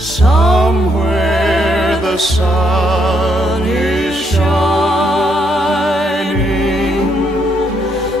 Somewhere the sun is shining.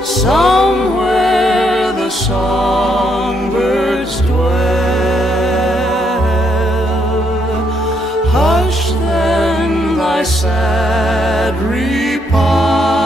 Somewhere the songbirds dwell. Hush then thy sad repine.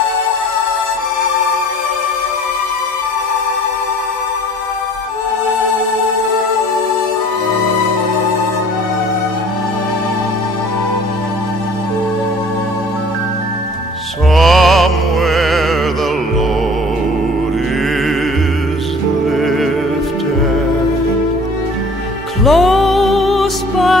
close by.